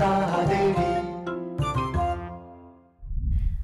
아들이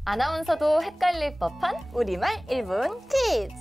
아나운서도 헷갈릴 법한 우리말 1분 퀴즈.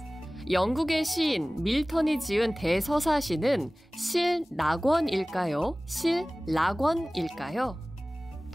영국의 시인 밀턴이 지은 대서사시는 실낙원일까요? 실락원일까요?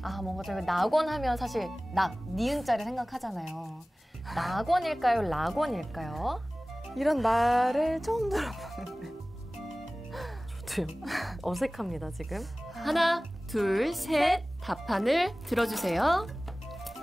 아 뭔가 저희 낙원 하면 사실 낙 니은자를 생각하잖아요. 낙원일까요? 락원일까요? 이런 말을 처음 들어보는데. 저도요. 어색합니다, 지금. 하나, 둘, 셋. 답판을 들어주세요.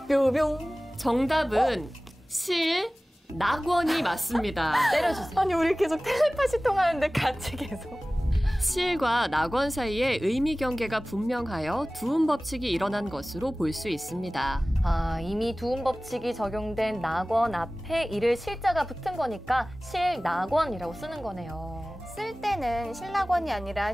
뿅뿅. 정답은 실 낙원이 맞습니다. 때려주세요. 아니, 우리 계속 텔레파시 통하는데 같이 계속. 실과 낙원 사이에 의미 경계가 분명하여 두음 법칙이 일어난 것으로 볼 수 있습니다. 아 이미 두음 법칙이 적용된 낙원 앞에 이를 실자가 붙은 거니까 실낙원이라고 쓰는 거네요. 쓸 때는 신락원이 아니라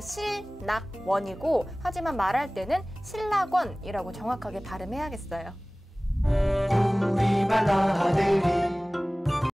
실낙원이고, 하지만 말할 때는 신락원이라고 정확하게 발음해야겠어요.